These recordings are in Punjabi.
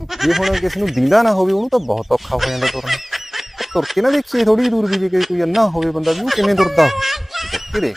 ਜੇ ਹੁਣ ਕਿਸੇ ਨੂੰ ਦਿੰਦਾ ਨਾ ਹੋਵੇ, ਉਹਨੂੰ ਤਾਂ ਬਹੁਤ ਔਖਾ ਹੋ ਜਾਂਦਾ ਤੁਰਨਾ। ਤੁਰ ਕੇ ਨਾ ਦੇਖੀਏ ਥੋੜੀ ਦੂਰ ਵੀ ਜੇ ਕੋਈ- ਕੋਈ ਅੰਨਾ ਹੋਵੇ ਬੰਦਾ ਵੀ, ਉਹ ਕਿਵੇਂ ਤੁਰਦਾ ਕਿਰੇ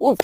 ਉਹ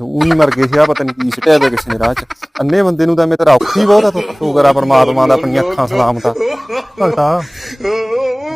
ਉਹੀ ਮਰ ਗਏ ਸੀ ਆ ਪਤਾ ਨਹੀਂ ਕੀ ਸਿੱਟਿਆ ਪਿਆ ਕਿਸੇ ਨੇ ਰਾਹ ਚ। ਅੰਨੇ ਬੰਦੇ ਨੂੰ ਤਾਂ ਮੈਂ ਤੇਰਾ ਔਖੀ ਬਹੁਤ ਆ ਤੂੰ। ਸ਼ੁਕਰ ਪਰਮਾਤਮਾ ਦਾ, ਆਪਣੀਆਂ ਅੱਖਾਂ ਸਲਾਮਤ ਆ ਭਗਤਾ।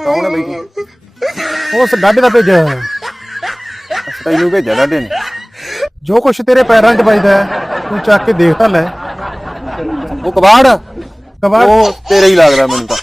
ਕੌਣ ਹੈ ਬਈ ਤੂੰ? ਉਸ ਡਾਡੇ ਦਾ ਭੇਜਿਆ ਹੋਇਆ। ਤੈਨੂੰ ਭੇਜਿਆ ਡਾਡੇ ਨੇ। ਜੋ ਕੁਛ ਤੇਰੇ ਪੈਰਾਂ 'ਚ ਵੱਜਦਾ ਤੂੰ ਚੱਕ ਕੇ ਦੇਖ ਤਾਂ ਲੈ। ਉਹ ਕਬਾੜ? ਕਬਾੜ? ਉਹ ਤੇਰੇ ਹੀ ਲੱਗਦਾ ਮੈਨੂੰ ਤਾਂ।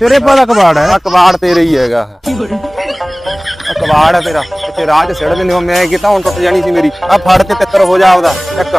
ਤੇਰੇ ਪਾ ਦਾ ਕਬਾੜ ਹੈ? ਆ ਕਬਾੜ ਤੇਰੇ ਹੀ ਹੈਗਾ। ਆ ਕਬਾੜ ਹੈ ਤੇਰਾ। ਰਾਹ 'ਚ ਸਿੜ ਦਿੰਦੇ ਹੋ। ਮੈਂ ਕਿਤਾ ਹੁਣ ਟੁੱਟ ਜਾਣੀ ਸੀ ਮੇਰੀ। ਆ ਫੜ ਤੇ ਤਿੱਤਰ ਹੋ ਜਾ ਆਪਦਾ। ਇੱਕ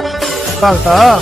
ਭਗਤਾ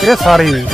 ਤੇਰੇ ਸਾਰੇ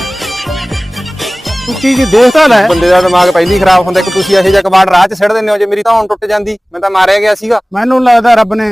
ਤੂੰ ਚੀਜ਼ ਦੇਖ ਤਾਂ ਲੈ। ਬੰਦੇ ਦਾ ਦਿਮਾਗ ਪਹਿਲੀ ਖਰਾਬ ਹੁੰਦਾ। ਕਿ ਤੁਸੀਂ ਇਹੋ ਜਿਹਾ ਕਬਾੜ ਰਾਹ 'ਚ ਸਿੜ ਦਿੰਦੇ ਹੋ ਜੇ ਮੇਰੀ ਤਾਂ ਹੁਣ ਟੁੱਟ ਜਾਂਦੀ। ਮੈਂ ਤਾਂ ਮਾਰਿਆ ਗਿਆ ਸੀਗਾ। ਮੈਨੂੰ ਲੱਗਦਾ ਰੱਬ ਨੇ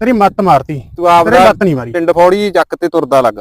ਤੇਰੀ ਮੱਤ ਮਾਰਤੀ। ਤੂੰ ਆਪ ਤੇਰੇ ਨਹੀਂ ਮਾਰੀ। ਪਿੰਡ ਫੌੜੀ ਚੱਕ ਤੇ ਤੁਰਦਾ ਲੱਗ।